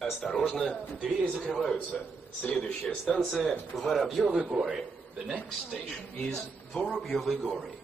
Осторожно, двери закрываются. Следующая станция – Воробьевы горы. The next station is Vorobyovy горы.